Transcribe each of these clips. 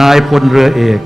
นายพลเรือเอก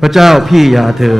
พระเจ้าพี่ยาเธอ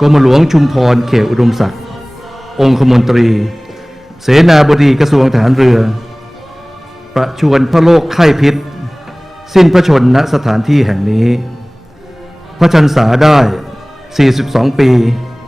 กรมหลวงชุมพรเขตอุดมศักดิ์องคมนตรี เสนาบดีกระทรวงทหารเรือ ประชวนพระโลกไข้พิษ สิ้นพระชนณสถานที่แห่งนี้ พระชันษาได้ 42 ปี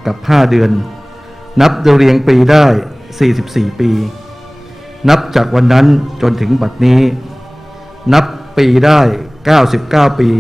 กับ 5 เดือน นับโดเรียงปีได้ 44 ปี นับจากวันนั้นจนถึงบัดนี้ นับปีได้ 99 ปี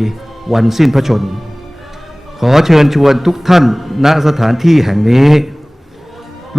วันสิ้นพระชน ขอเชิญชวนทุกท่านณสถานที่แห่งนี้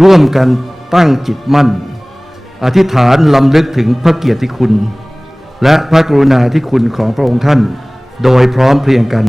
ร่วมกันตั้งจิตมั่น อธิษฐานลำลึกถึงพระเกียรติคุณ และพระกรุณาธิคุณของพระองค์ท่าน โดยพร้อมเพรียงกัน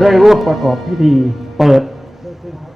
ได้ร่วมประกอบพิธีเปิด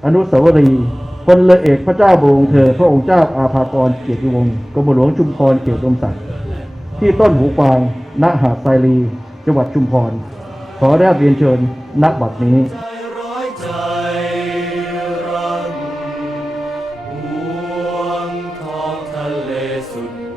อนุสาวรีย์พลเรือเอกพระเจ้าบรมเธอ พระองค์เจ้าอาภากรเกียรติวงศ์กรมหลวงชุมพรเขตอุดมศักดิ์ที่ต้นหูกวางณหาดไซรีจังหวัดชุมพร ขอได้เรียนเชิญณบัดนี้ใจร้อยใจรันห่วงท้องทะเลสุดหู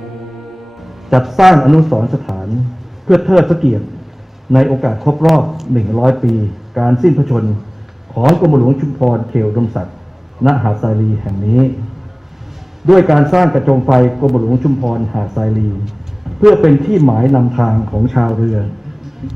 จัดสร้างอนุสรณ์สถานเพื่อเทิดพระเกียรติ ในโอกาสครบรอบ 100 ปี การสิ้นพระชน ของกรมหลวงชุมพรเขตอุดมศักดิ์ณหาดไซรีแห่งนี้ ด้วยการสร้างกระจงไฟกรมหลวงชุมพรหาดไซรีเพื่อเป็นที่หมายนำทางของชาวเรือ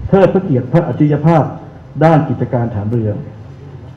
เทิดพระเกียรติพระอัจฉริยภาพด้านกิจการฐานเรือ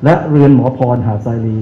และเรือนหมอพรหาดไซรี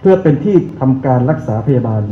เพื่อเป็นที่ทำการรักษาพยาบาล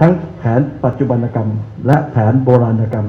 ทั้งแผนปัจจุบันกรรม และแผนโบราณกรรม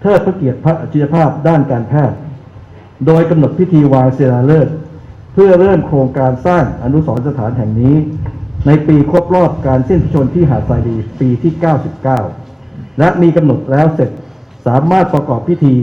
เทิดพระเกียรติพระอัจฉริยภาพด้านการแพทย์ โดยกำหนดพิธีวางศิลาฤกษ์เพื่อเริ่มโครงการสร้างอนุสรณ์สถานแห่งนี้ ในปีครบรอบการสิ้นพระชนที่หาดทรายดีปีที่ 99 และมีกำหนดแล้วเสร็จสามารถประกอบพิธี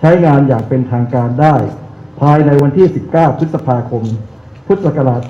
ใช้งานอย่างเป็นทางการได้ ภายในวันที่ 19 พฤษภาคม พุทธศักราช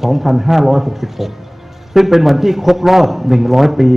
2566 ซึ่งเป็นวันที่ครบรอบ 100 ปี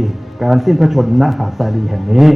การสิ้นพระชนณหาดทรายดีแห่งนี้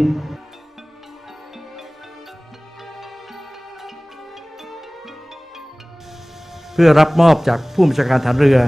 เพื่อรับมอบจากผู้บัญชาการฐานเรือ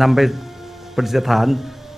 นำไปปฏิสถาน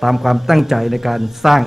ตามความตั้งใจในการสร้าง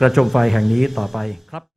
กระจมไฟแห่งนี้ต่อไปครับ